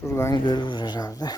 Şuradan görülür herhalde.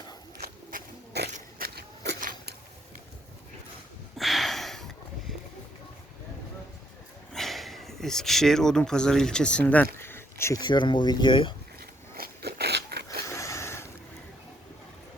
Eskişehir Odunpazarı ilçesinden çekiyorum bu videoyu.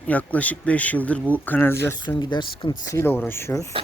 Yaklaşık 5 yıldır bu kanalizasyon gider sıkıntısıyla uğraşıyoruz.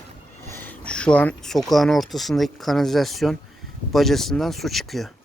Şu an sokağın ortasındaki kanalizasyon bacasından su çıkıyor.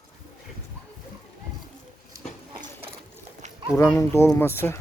Buranın dolması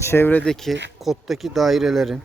çevredeki kottaki dairelerin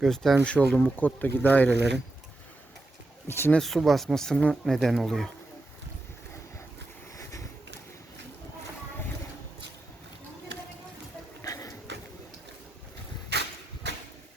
göstermiş olduğum bu kottaki dairelerin içine su basmasını neden oluyor.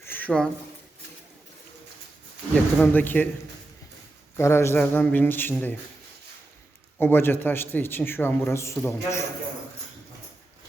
Şu an yakınındaki garajlardan birinin içindeyim. O baca taştığı için şu an burası su dolmuş. Gel bak gel bak.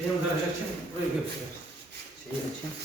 Benim garaj açayım, burayı göster. Şeyi açayım.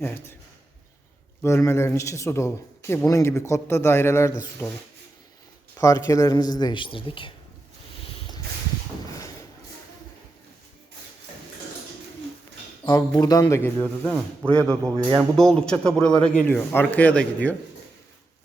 Evet. Bölmelerin içi su dolu. Ki bunun gibi kotta daireler de su dolu. Parkelerimizi değiştirdik. Abi buradan da geliyordu değil mi? Buraya da doluyor. Yani bu doldukça ta buralara geliyor. Arkaya da gidiyor.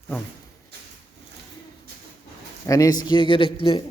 Tamam. Yani eskiye gerekli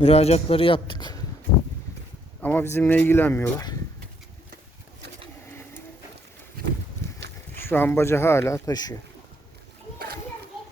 müracaatları yaptık. Ama bizimle ilgilenmiyorlar. Şu an baca hala taşıyor.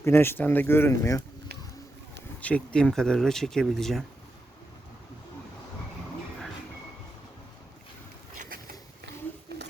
Güneşten de görünmüyor. Çektiğim kadarıyla çekebileceğim.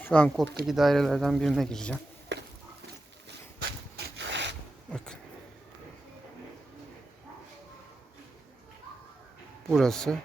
Şu an kottaki dairelerden birine gireceğim. Bakın. Burası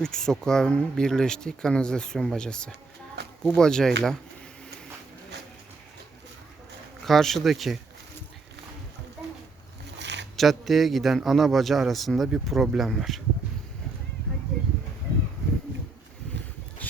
3 sokağın birleştiği kanalizasyon bacası. Bu bacayla karşıdaki caddeye giden ana baca arasında bir problem var.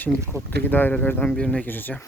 Şimdi kottaki dairelerden birine gireceğim.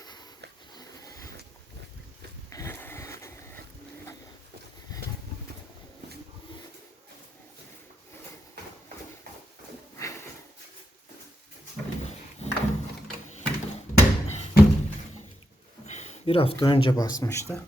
Bir hafta önce basmıştı.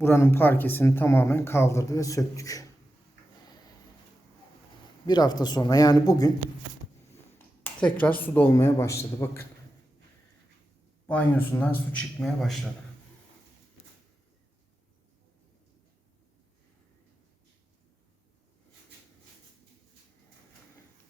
Buranın parkesini tamamen kaldırdı ve söktük. Bir hafta sonra yani bugün tekrar su dolmaya başladı. Bakın. Banyosundan su çıkmaya başladı.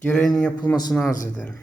Gereğinin yapılmasını arz ederim.